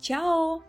Чао!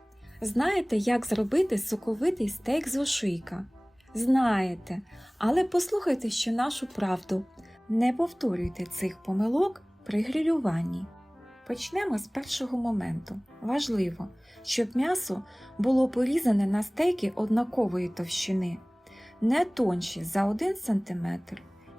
Знаєте, як зробити соковитий стейк з ошийка? Знаєте, але послухайте ще нашу правду. Не повторюйте цих помилок при грилюванні. Почнемо з першого моменту. Важливо, щоб м'ясо було порізане на стейки однакової товщини, не тонші за 1 см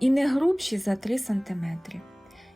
і не грубші за 3 см.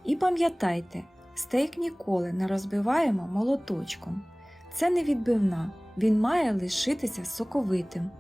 І пам'ятайте, стейк ніколи не розбиваємо молоточком. Це не відбивна, він має лишитися соковитим.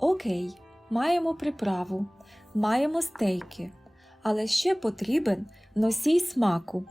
Окей, маємо приправу, маємо стейки, але ще потрібен носій смаку.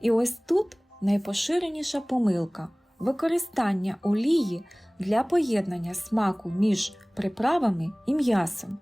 І ось тут найпоширеніша помилка використання олії для поєднання смаку між приправами і м'ясом.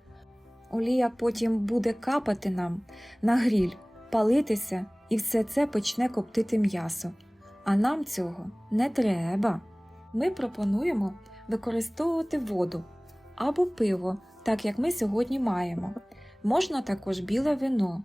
Олія потім буде капати нам на гріль, палитися, і все це почне коптити м'ясо. А нам цього не треба. Ми пропонуємо використовувати воду або пиво, так як ми сьогодні маємо. Можна також біле вино.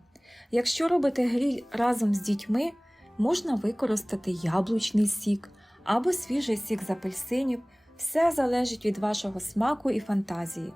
Якщо робите гріль разом з дітьми, можна використати яблучний сік або свіжий сік з апельсинів. Все залежить від вашого смаку і фантазії.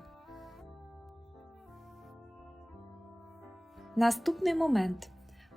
Наступний момент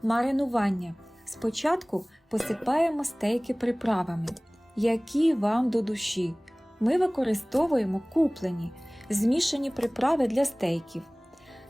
маринування. Спочатку посипаємо стейки приправами, які вам до душі. Ми використовуємо куплені, змішані приправи для стейків,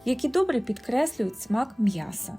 які добре підкреслюють смак м'яса.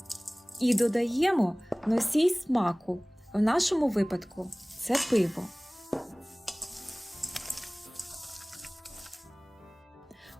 І додаємо носій смаку. В нашому випадку це пиво.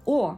О,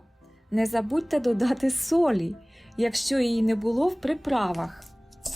не забудьте додати солі, якщо її не було в приправах.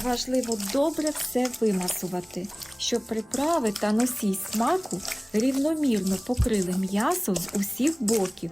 Важливо добре все вимасувати, щоб приправи та носій смаку рівномірно покрили м'ясо з усіх боків.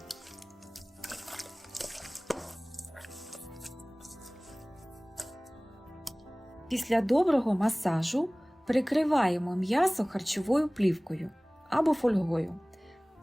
Після доброго масажу прикриваємо м'ясо харчовою плівкою або фольгою,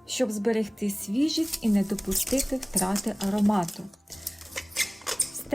щоб зберегти свіжість і не допустити втрати аромату.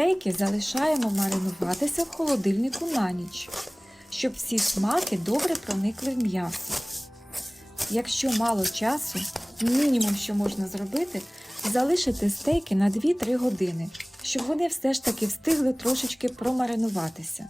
Стейки залишаємо маринуватися в холодильнику на ніч, щоб всі смаки добре проникли в м'ясо. Якщо мало часу, мінімум, що можна зробити, залишити стейки на 2-3 години, щоб вони все ж таки встигли трошечки промаринуватися.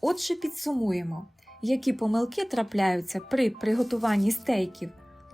Отже, підсумуємо, які помилки трапляються при приготуванні стейків.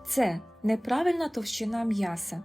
Це неправильна товщина м'яса,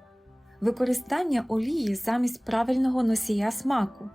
використання олії замість правильного носія смаку,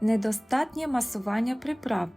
недостатнє масування приправ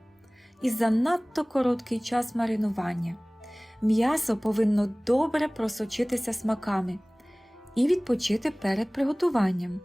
і занадто короткий час маринування. М'ясо повинно добре просочитися смаками і відпочити перед приготуванням.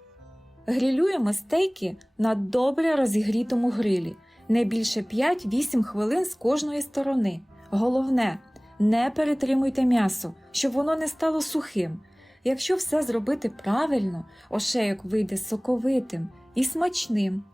Грилюємо стейки на добре розігрітому грилі не більше 5-8 хвилин з кожної сторони. Головне, не перетримуйте м'ясо, щоб воно не стало сухим. Якщо все зробити правильно, ошейок вийде соковитим і смачним.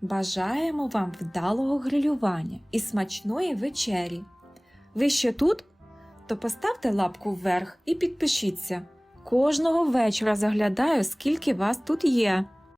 Бажаємо вам вдалого грилювання і смачної вечері. Ви ще тут? То поставте лапку вверх і підпишіться. Кожного вечора заглядаю, скільки вас тут є.